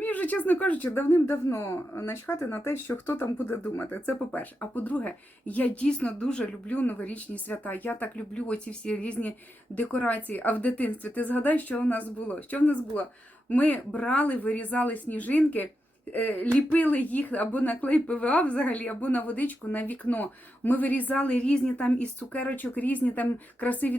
Мені вже, чесно кажучи, давним-давно начхати на те, що хто там буде думати. Це по-перше. А по-друге, я дійсно дуже люблю новорічні свята. Я так люблю оці всі різні декорації. А в дитинстві ти згадай, що в нас було? Що в нас було? Ми брали, вирізали сніжинки. Е, Ліпили їх або на клей ПВА взагалі, або на водичку на вікно. Ми вирізали різні там із цукерочок, різні там красиві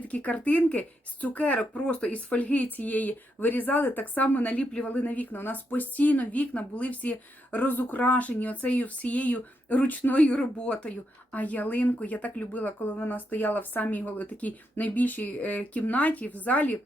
такі картинки з цукерок, просто із фольги цієї вирізали, так само наліплювали на вікна. У нас постійно вікна були всі розукрашені оцею всією ручною роботою. А ялинку я так любила, коли вона стояла в самій такій найбільшій е, кімнаті, в залі.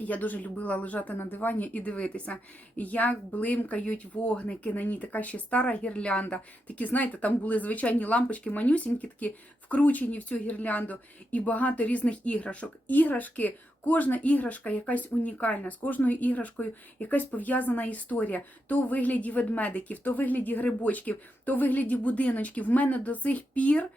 Я дуже любила лежати на дивані і дивитися, як блимкають вогники на ній, така ще стара гірлянда. Такі, знаєте, там були звичайні лампочки, манюсінькі, такі вкручені в цю гірлянду, і багато різних іграшок. Іграшки, кожна іграшка якась унікальна, з кожною іграшкою якась пов'язана історія. То у вигляді ведмедиків, то у вигляді грибочків, то у вигляді будиночків. В мене до цих пір,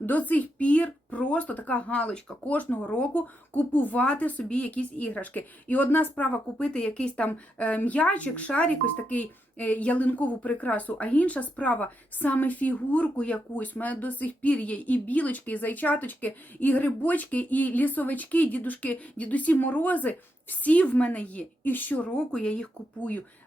до цих пір просто така галочка кожного року купувати собі якісь іграшки. І одна справа купити якийсь там е, м'ячик, шарик, ось такий е, ялинкову прикрасу, а інша справа саме фігурку якусь. У мене до сих пір є і білочки, і зайчаточки, і грибочки, і лісовички, і дідушки, дідусі морози. Всі в мене є. І щороку я їх купую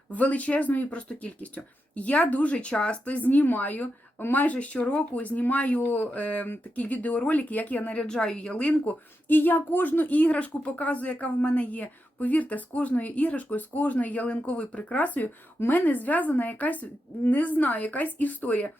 величезною просто кількістю. Я дуже часто знімаю, майже щороку знімаю е, такі відеоролики, як я наряджаю ялинку. І я кожну іграшку показую, яка в мене є. Повірте, з кожною іграшкою, з кожною ялинковою прикрасою в мене зв'язана якась, не знаю, якась історія.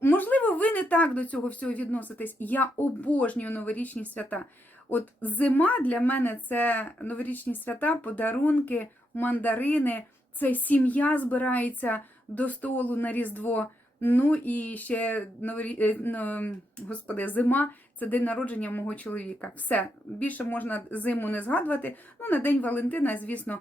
Можливо, ви не так до цього всього відноситесь. Я обожнюю новорічні свята. От зима для мене це новорічні свята, подарунки, мандарини, це сім'я збирається до столу на Різдво. Ну і ще новорі... е, ну, господи, зима це день народження мого чоловіка. Все більше можна зиму не згадувати. Ну на день Валентина, звісно,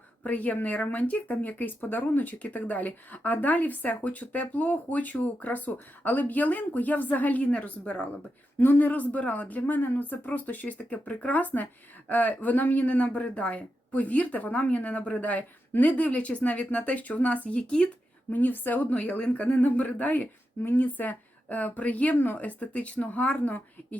приємний романтик, там якийсь подаруночок і так далі. А далі все, хочу тепло, хочу красу. Але б ялинку я взагалі не розбирала би. Ну не розбирала. Для мене ну це просто щось таке прекрасне. Е, вона мені не набридає. Повірте, вона мені не набридає. Не дивлячись навіть на те, що в нас є кіт, мені все одно ялинка не набридає. Мені це е, приємно, естетично гарно, і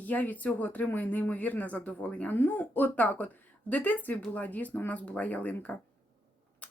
я від цього отримую неймовірне задоволення. Ну, отак от. В дитинстві була дійсно, у нас була ялинка.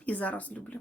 І зараз люблю.